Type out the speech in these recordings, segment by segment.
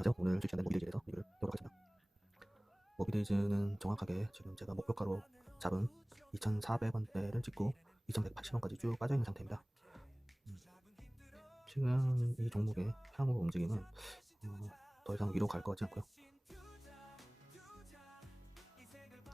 안녕하세요. 오늘 출시하는 모비데이즈에서 리뷰를 해보도록 하겠습니다. 모비데이즈는 정확하게 지금 제가 목표가로 잡은 2,400원대를 찍고 2,180원까지 쭉 빠져있는 상태입니다. 음, 지금 이 종목의 향후 움직임은 어, 더 이상 위로 갈 것 같지 않고요.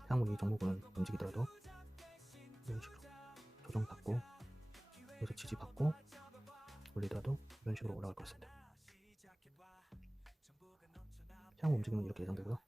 향후 이 종목은 움직이더라도 이런 식으로 조정받고 여기서 지지받고 올리더라도 이런 식으로 올라갈 것 같습니다. 향후 움직임은 이렇게 예상되고요.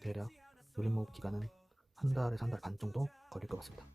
대략 눌림목 기간은 한 달에서 한 달 반 정도 걸릴 것 같습니다.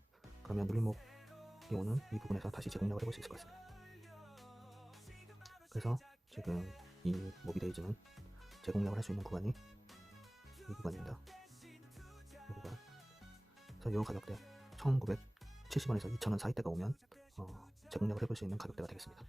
그러면 눌림목이 오는 이 부분에서 다시 재공략을 해볼 수 있을 것 같습니다. 그래서 지금 이 모비데이즈는 재공략을 할 수 있는 구간이 이 구간입니다. 이 구간. 그래서 이 가격대 1970원에서 2000원 사이대가 오면 어, 재공략을 해볼 수 있는 가격대가 되겠습니다.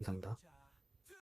이상입니다.